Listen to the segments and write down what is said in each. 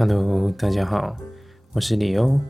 Hello，大家好，我是李欧。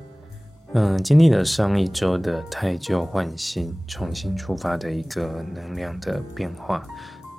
嗯，经历了上一周的太旧换新、重新出发的一个能量的变化，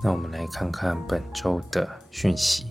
那我们来看看本周的讯息。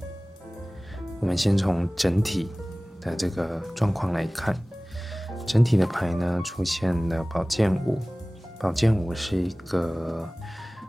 我们先从整体的这个状况来看，整体的牌呢出现了宝剑五。宝剑五是一个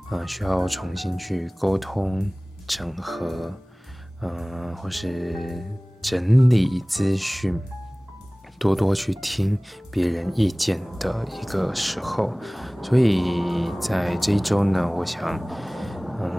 呃需要重新去沟通、整合，嗯，或是。整理资讯，多多去听别人意见的一个时候，所以在这一周呢，我想，嗯，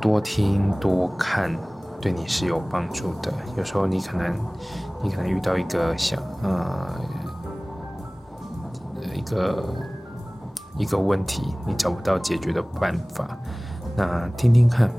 多听多看，对你是有帮助的。有时候你可能，你可能遇到一个想，呃，一个一个问题，你找不到解决的办法，那听听看。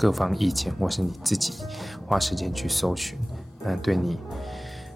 各方意见，或是你自己花时间去搜寻，那对你，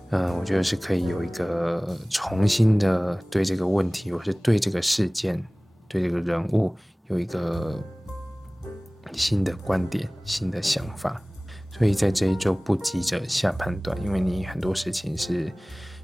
嗯，我觉得是可以有一个重新的对这个问题，或是对这个事件、对这个人物有一个新的观点、新的想法。所以在这一周不急着下判断，因为你很多事情是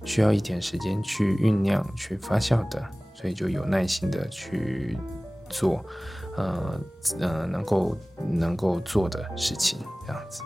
需要一点时间去酝酿、去发酵的，所以就有耐心的去做。呃呃，能够能够做的事情这样子。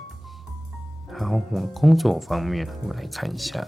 好，我们工作方面，我们来看一下。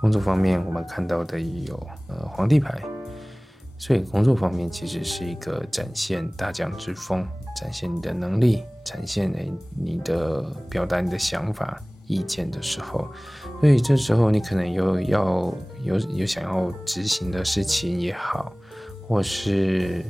工作方面，我们看到的有呃皇帝牌，所以工作方面其实是一个展现大将之风，展现你的能力，展现诶你的表达你的想法、意见的时候。所以这时候你可能有要有有想要执行的事情也好，或是。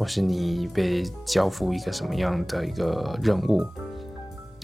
或是你被交付一个什么样的一个任务，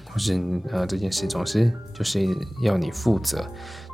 或是呃这件事总是就是要你负责，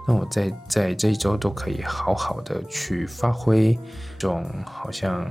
那我在在这一周都可以好好的去发挥这种好像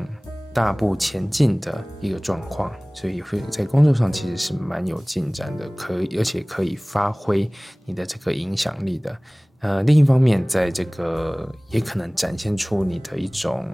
大步前进的一个状况，所以会在工作上其实是蛮有进展的，可以而且可以发挥你的这个影响力的。呃，另一方面，在这个也可能展现出你的一种。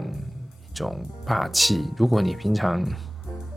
种霸气，如果你平常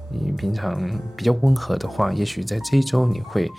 你平常比较温和的话，也许在这一周你会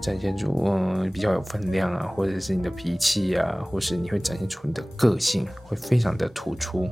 展现出嗯比较有分量啊，或者是你的脾气啊，或是你会展现出你的个性，会非常的突出。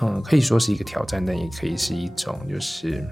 嗯，可以说是一个挑战，但也可以是一种就是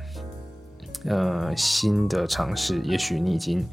呃新的尝试。也许你已经。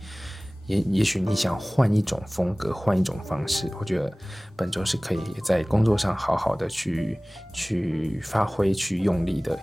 也也许你想换一种风格，换一种方式，我觉得本周是可以在工作上好好的去去发挥、去用力的。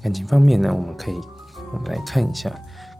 感情方面呢，我们可以我们来看一下，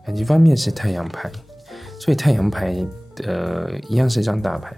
感情方面是太阳牌，所以太阳牌呃一样是一张大牌。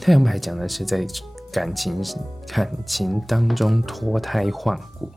太阳牌讲的是在感情感情当中脱胎换骨。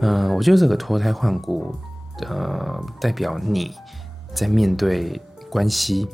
嗯，我觉得这个脱胎换骨，呃，代表你在面对。关系，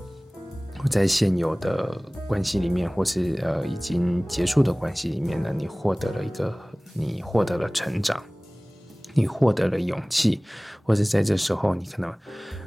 或在现有的关系里面，或是呃已经结束的关系里面呢，你获得了一个，你获得了成长，你获得了勇气，或者在这时候你可能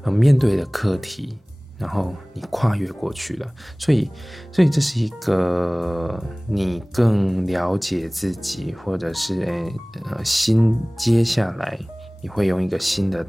呃面对的课题，然后你跨越过去了，所以，所以这是一个你更了解自己，或者是诶呃新接下来你会用一个新的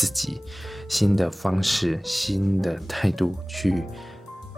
自己。新的方式、新的态度去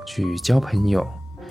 去交朋友，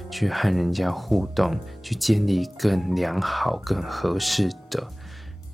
去和人家互动，去建立更良好、更合适的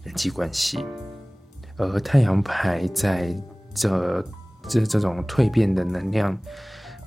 人际关系。而太阳牌在这这这种蜕变的能量，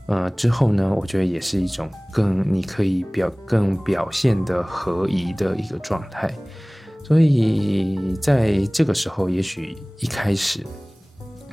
呃之后呢，我觉得也是一种更你可以表更表现的合宜的一个状态。所以在这个时候，也许一开始。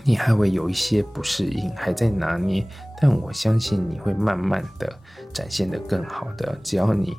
你还会有一些不适应，还在拿捏，但我相信你会慢慢的展现的更好的。只要你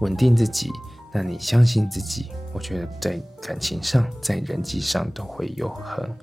稳定自己，那你相信自己，我觉得在感情上，在人际上都会有很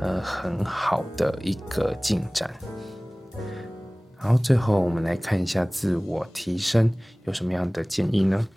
呃很好的一个进展。然后最后我们来看一下自我提升有什么样的建议呢？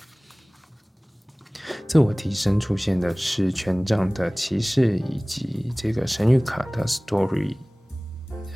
自我提升出现的是权杖的骑士以及这个神谕卡的 story，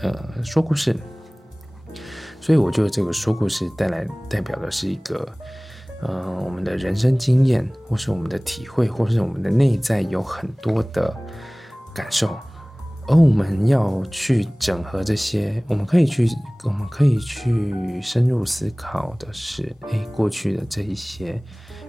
呃，说故事。所以我觉得这个说故事带来代表的是一个，呃，我们的人生经验，或是我们的体会，或是我们的内在有很多的感受，而我们要去整合这些，我们可以去，我们可以去深入思考的是，哎，过去的这一些，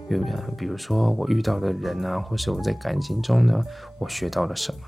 比如，比如说我遇到的人啊，或是我在感情中呢，我学到了什么？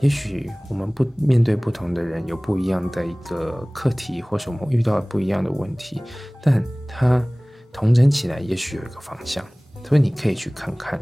也许我们不面对不同的人，有不一样的一个课题，或是我们遇到不一样的问题，但它同整起来，也许有一个方向。所以你可以去看看，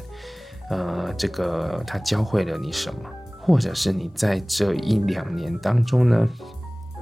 呃，这个他教会了你什么？或者是你在这一两年当中呢，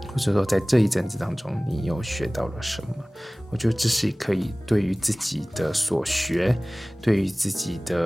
或者说在这一阵子当中，你又学到了什么？我觉得这是可以对于自己的所学，对于自己的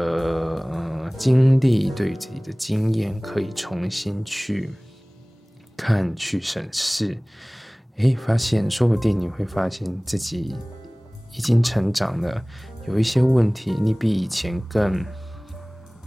呃经历，对于自己的经验，可以重新去看、去审视。诶，发现说不定你会发现自己已经成长了，有一些问题你比以前更。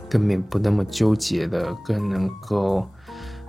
更没不那么纠结的，更能够，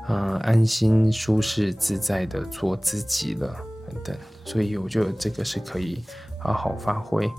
呃，安心、舒适、自在的做自己了，等等。所以我觉得这个是可以好好发挥。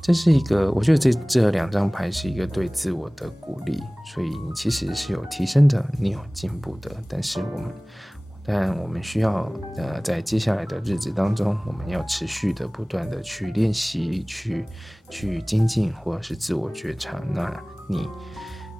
这是一个，我觉得这这两张牌是一个对自我的鼓励。所以你其实是有提升的，你有进步的。但是我们，但我们需要，呃，在接下来的日子当中，我们要持续的、不断的去练习、去去精进，或者是自我觉察。那你。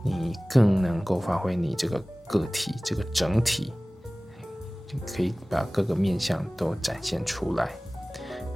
你更能够发挥你这个个体这个整体，就可以把各个面相都展现出来。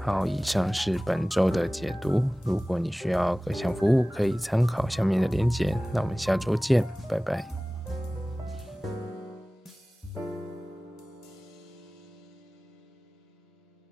好，以上是本周的解读。如果你需要各项服务，可以参考下面的链接。那我们下周见，拜拜。